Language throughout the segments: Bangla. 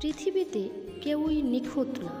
পৃথিবীতে কেউই নিখুঁত না,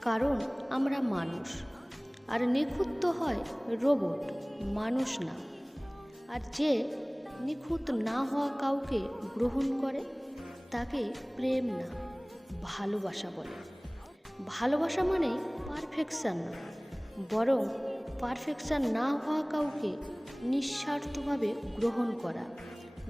কারণ আমরা মানুষ। আর নিখুঁত তো হয় রোবট মানুষ না। আর যে নিখুঁত না হওয়া কাউকে গ্রহণ করে, তাকে প্রেম না, ভালোবাসা বলে। ভালোবাসা মানে পারফেকশান না, বরং পারফেকশান না হওয়া কাউকে নিঃস্বার্থভাবে গ্রহণ করা,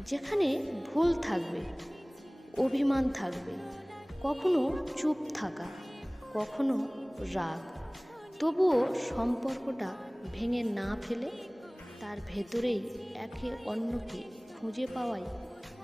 যেখানে ভুল থাকবে, অভিমান থাকবে। কখনো চুপ থাকা, কখনো রাগ। তবুও সম্পর্কটা ভেঙে না ফেলে তার ভেতরেই একে অন্যকে খুঁজে পাওয়াই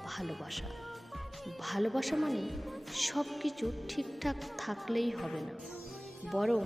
ভালোবাসা। ভালোবাসা মানে সব কিছু ঠিকঠাক থাকলেই হবে না, বরং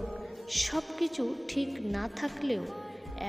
সব কিছু ঠিক না থাকলেও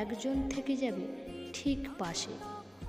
একজন থেকে যাবে ঠিক পাশে,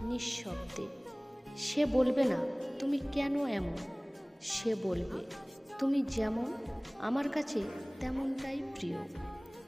নিঃশব্দে। সে বলবে না, তুমি কেন এমন? সে বলবে তুমি যেমন আমার কাছে তেমনটাই প্রিয়।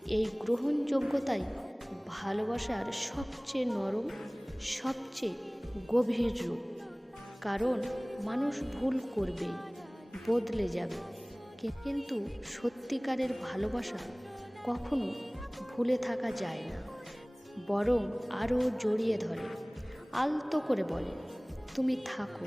এই গ্রহণযোগ্যতাই ভালোবাসার সবচেয়ে নরম, সবচেয়ে গভীর রূপ। কারণ মানুষ ভুল করবেই বদলে যাবে। কিন্তু সত্যিকারের ভালোবাসা কখনো ভুলে থাকা যায় না, বরং আরও জড়িয়ে ধরে। আলতো করে বলে, তুমি থাকো,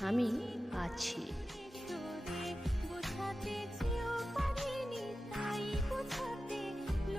আমি আছি।